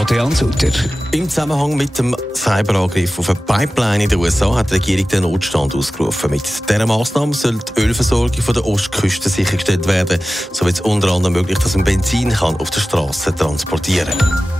Adrian Sutter. Im Zusammenhang mit dem Cyberangriff auf eine Pipeline in den USA hat die Regierung den Notstand ausgerufen. Mit dieser Maßnahme soll die Ölversorgung von der Ostküste sichergestellt werden. So wird es unter anderem möglich, dass man Benzin kann auf der Straße transportieren kann.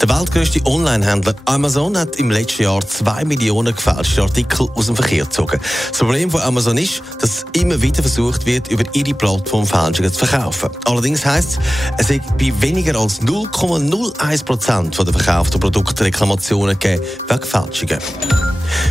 Der weltgrößte Onlinehändler Amazon hat im letzten Jahr zwei Millionen gefälschte Artikel aus dem Verkehr gezogen. Das Problem von Amazon ist, dass immer wieder versucht wird, über ihre Plattform Fälschungen zu verkaufen. Allerdings heisst es, es hat bei weniger als 0,01 Prozent der verkauften Produkte Reklamationen gegeben wegen Fälschungen.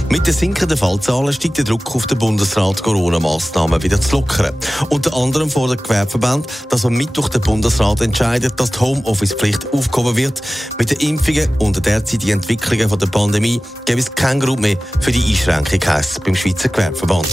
Mit den sinkenden Fallzahlen steigt der Druck auf den Bundesrat, Corona-Massnahmen wieder zu lockern. Unter anderem vor der Gewerbeverband, dass am Mittwoch der Bundesrat entscheidet, dass die Homeoffice-Pflicht aufgehoben wird. Mit den Impfungen und der derzeitigen Entwicklungen von der Pandemie gibt es keinen Grund mehr für die Einschränkung, heisst beim Schweizer Gewerbeverband.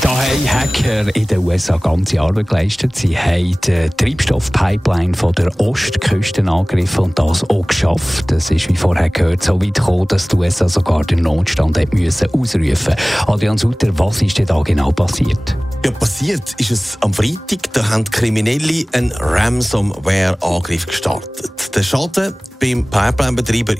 Da haben Hacker in den USA ganze Arbeit geleistet. Sie haben die Treibstoffpipeline von der Ostküste angegriffen und das auch geschafft. Das ist, wie vorher gehört, so weit gekommen, dass die USA sogar den Notstand müssen ausrufen Adrian Sutter, was ist denn da genau passiert? Ja, passiert ist es am Freitag. Da haben Kriminelle einen Ransomware-Angriff gestartet. Der Schaden beim Pipeline-Betreiber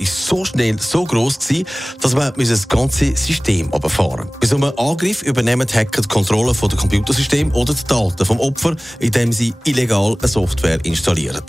ist so schnell, so groß gewesen, dass man das ganze System abfahren Bei so einem Angriff übernehmen die Hacker die Kontrolle von dem Computersystem oder die Daten vom Opfer, indem sie illegal eine Software installieren.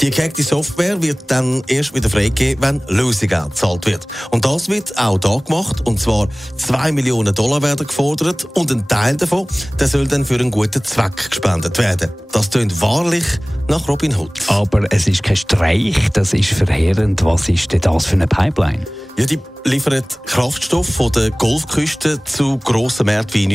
Die gehackte Software wird dann erst wieder freigegeben, wenn Lösegeld gezahlt wird. Und das wird auch da gemacht, und zwar 2 Millionen Dollar werden gefordert und ein Teil davon, der soll dann für einen guten Zweck gespendet werden. Das tönt wahrlich nach Robin Hood. Aber es ist kein Streich, das ist verheerend. Was ist denn das für eine Pipeline? Ja, die liefert Kraftstoff von der Golfküste zu grossen Märkten wie New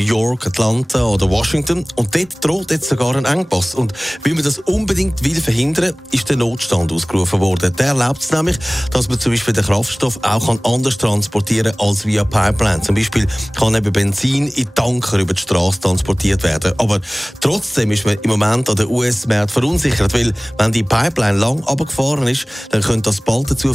York, Atlanta oder Washington. Und dort droht jetzt sogar ein Engpass. Und weil man das unbedingt will verhindern, ist der Notstand ausgerufen worden. Der erlaubt es nämlich, dass man zum Beispiel den Kraftstoff auch anders transportieren kann als via Pipeline. Zum Beispiel kann eben Benzin in Tanker über die Straße transportiert werden. Aber trotzdem ist man im Moment an der US-Märkte verunsichert, weil wenn die Pipeline lang abgefahren ist, dann könnte das bald dazu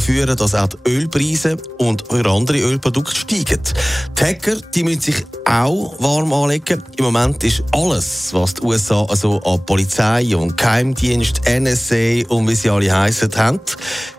führen, dass auch die Ölpreise und für andere Ölprodukte steigen. Die Hacker die müssen sich auch warm anlegen. Im Moment ist alles, was die USA also an Polizei und Geheimdienst, NSA und wie sie alle heißen, haben,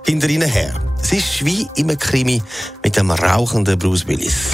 hinter ihnen her. Es ist wie im Krimi mit dem rauchenden Bruce Willis.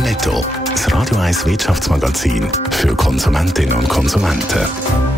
Netto, das Radio 1 Wirtschaftsmagazin für Konsumentinnen und Konsumenten.